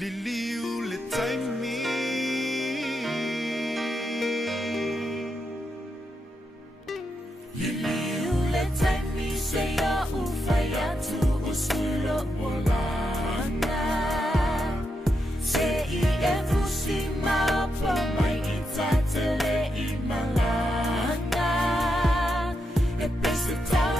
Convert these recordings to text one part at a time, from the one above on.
liliu le taimi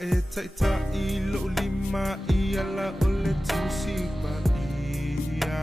e taita i lo lima i ala o le tusipa ia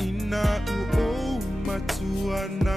Ina u o matua na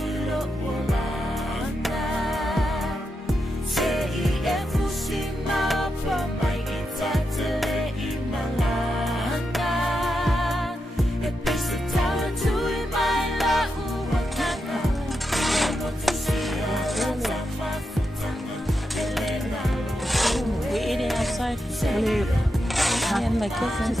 And my cousins.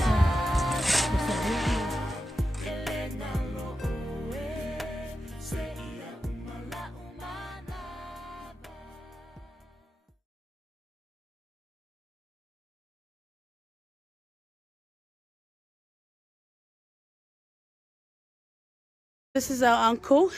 This is our uncle.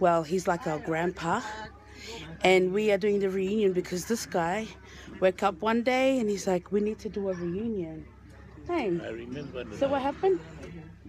Well, he's like our grandpa. And we are doing the reunion because this guy woke up one day and he's like, we need to do a reunion. Hey, I remember so what happened?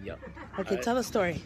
yeah. Okay, I, tell the story.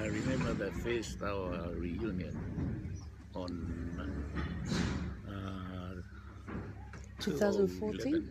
I remember the first our reunion on uh, 2014?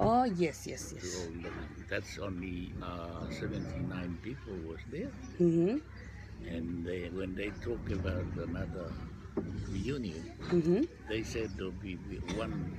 Oh, yes, yes, yes. That's only uh, 79 people was there, Mm-hmm. and they, when they talk about another reunion, Mm-hmm. they said there'll be one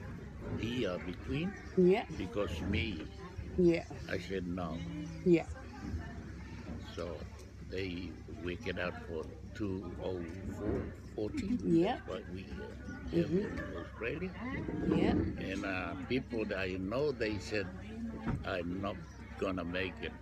year between Yeah, because me, yeah, I said no. yeah. So they work it out for 2014. Yeah. That's what we uh, have Mhm. in Australia. Yeah. And uh, people that I know, they said, I'm not gonna make it.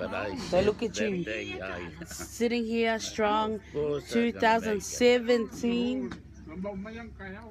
But I So look at you. I, Sitting here strong, Of course I'm gonna make it. 2017.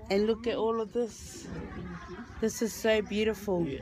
And look at all of this. This is so beautiful. Yeah.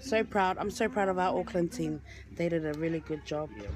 So proud. I'm so proud of our Auckland team. They did a really good job. Yeah.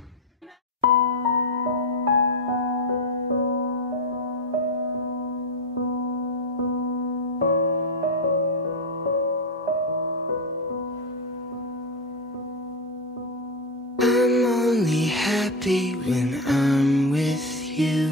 Only happy when I'm with you.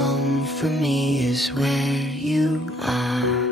Home for me is where you are.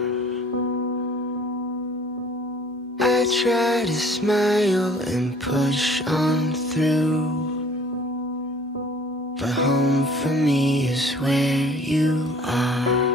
I try to smile and push on through. But home for me is where you are.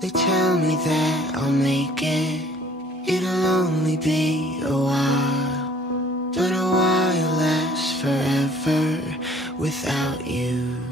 They tell me that I'll make it. It'll only be a while, but a while lasts forever without you.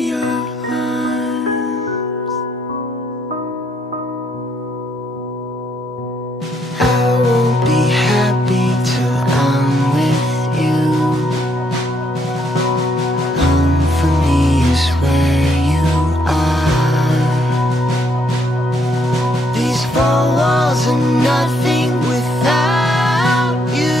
four walls are nothing without you.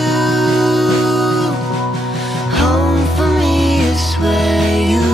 Home for me is where you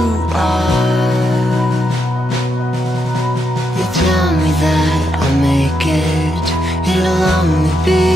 are. You tell me that I'll make it. It'll only be